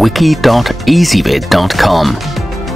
wiki.ezvid.com.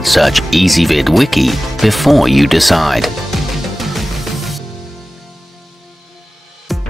Search Ezvid Wiki before you decide.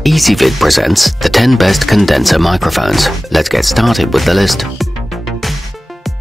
Ezvid presents the 10 best condenser microphones. Let's get started with the list.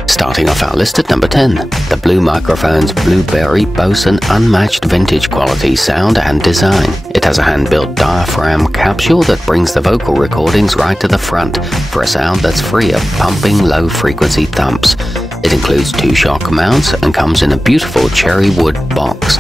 Starting off our list at number 10, the Blue Microphones Blueberry boasts an unmatched vintage quality sound and design. It has a hand-built diaphragm capsule that brings the vocal recordings right to the front for a sound that's free of pumping low-frequency thumps. It includes two shock mounts and comes in a beautiful cherry wood box.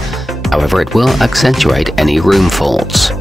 However, it will accentuate any room faults.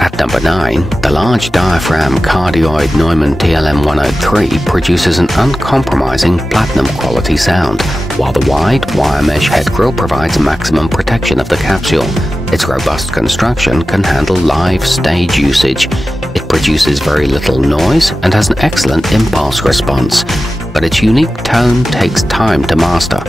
At number 9, the large diaphragm cardioid Neumann TLM103 produces an uncompromising platinum quality sound, while the wide wire mesh head grill provides maximum protection of the capsule. Its robust construction can handle live stage usage. It produces very little noise and has an excellent impulse response, but its unique tone takes time to master.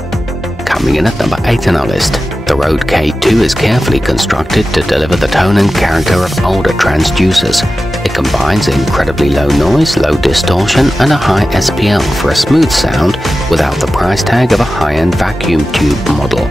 Coming in at number 8 on our list, the Rode K2 is carefully constructed to deliver the tone and character of older transducers. It combines incredibly low noise, low distortion, and a high SPL for a smooth sound without the price tag of a high-end vacuum tube model.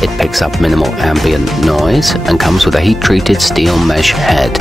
It picks up minimal ambient noise and comes with a heat-treated steel mesh head.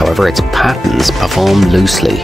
However, its patterns perform loosely,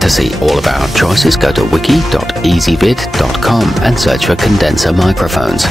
to see all of our choices, go to wiki.ezvid.com and search for condenser microphones,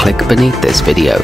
click beneath this video.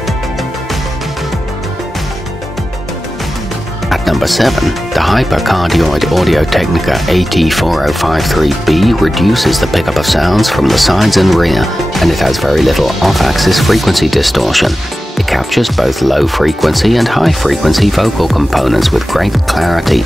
At number 7, the Hypercardioid Audio-Technica AT4053B reduces the pickup of sounds from the sides and rear, and it has very little off-axis frequency distortion. It captures both low-frequency and high-frequency vocal components with great clarity,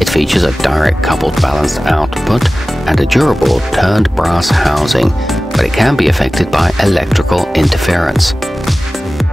it features a direct coupled balanced output and a durable turned brass housing, but it can be affected by electrical interference.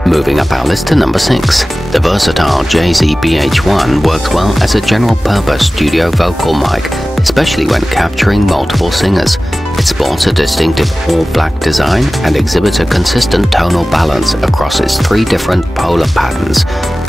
Moving up our list to number 6, the versatile JZ BH1 works well as a general-purpose studio vocal mic, especially when capturing multiple singers. It sports a distinctive all-black design and exhibits a consistent tonal balance across its three different polar patterns.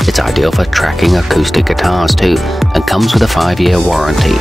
It's ideal for tracking acoustic guitars too, and comes with a 5-year warranty.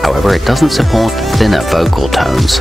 However, it doesn't support thinner vocal tones.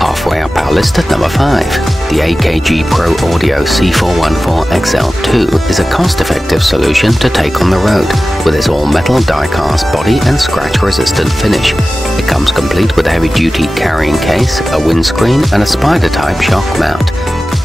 Halfway up our list at number 5, the AKG Pro Audio C414XL2 is a cost-effective solution to take on the road with its all-metal die-cast body and scratch-resistant finish. It comes complete with a heavy-duty carrying case, a windscreen and a spider-type shock mount.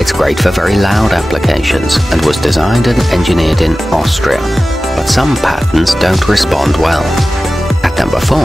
It's great for very loud applications and was designed and engineered in Austria, but some patterns don't respond well number 4,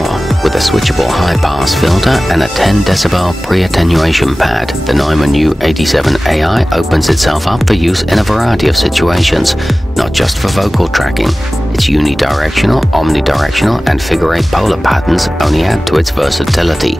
with a switchable high-pass filter and a 10 decibel pre-attenuation pad, the Neumann U87AI opens itself up for use in a variety of situations, not just for vocal tracking. Its unidirectional, omnidirectional, and figure-eight polar patterns only add to its versatility.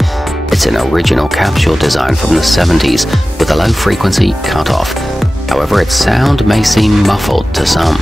It's an original capsule design from the 70s with a low-frequency cutoff. However, its sound may seem muffled to some.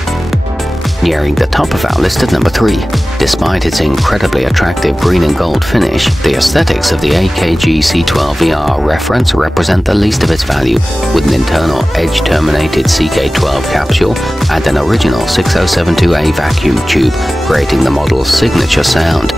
Nearing the top of our list at number 3. Despite its incredibly attractive green and gold finish, the aesthetics of the AKG C12VR reference represent the least of its value, with an internal edge-terminated CK12 capsule and an original 6072A vacuum tube, creating the model's signature sound.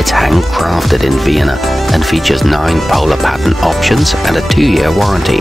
It's handcrafted in Vienna and features nine polar pattern options and a two-year warranty.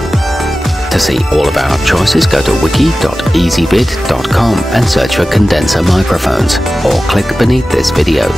To see all of our choices, go to wiki.ezvid.com and search for condenser microphones, or click beneath this video.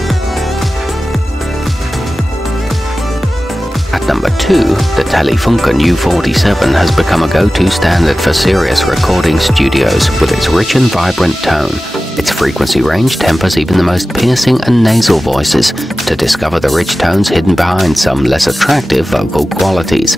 At number 2, the Telefunken U47 has become a go-to standard for serious recording studios with its rich and vibrant tone. Its frequency range tempers even the most piercing and nasal voices to discover the rich tones hidden behind some less attractive vocal qualities.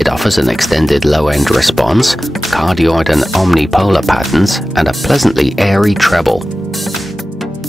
It offers an extended low-end response, cardioid and omnipolar patterns, and a pleasantly airy treble.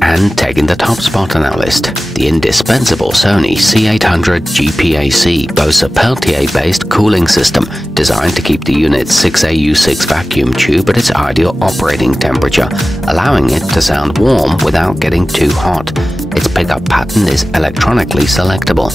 And taking the top spot on our list, the indispensable Sony C800 GPAC boasts a Peltier-based cooling system designed to keep the unit's 6AU6 vacuum tube at its ideal operating temperature, allowing it to sound warm without getting too hot. Its pickup pattern is electronically selectable.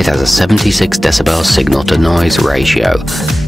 It has a 76 decibel signal-to-noise ratio,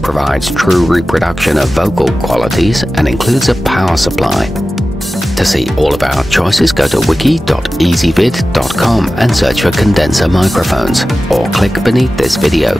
provides true reproduction of vocal qualities, and includes a power supply. To see all of our choices, go to wiki.ezvid.com and search for condenser microphones, or click beneath this video.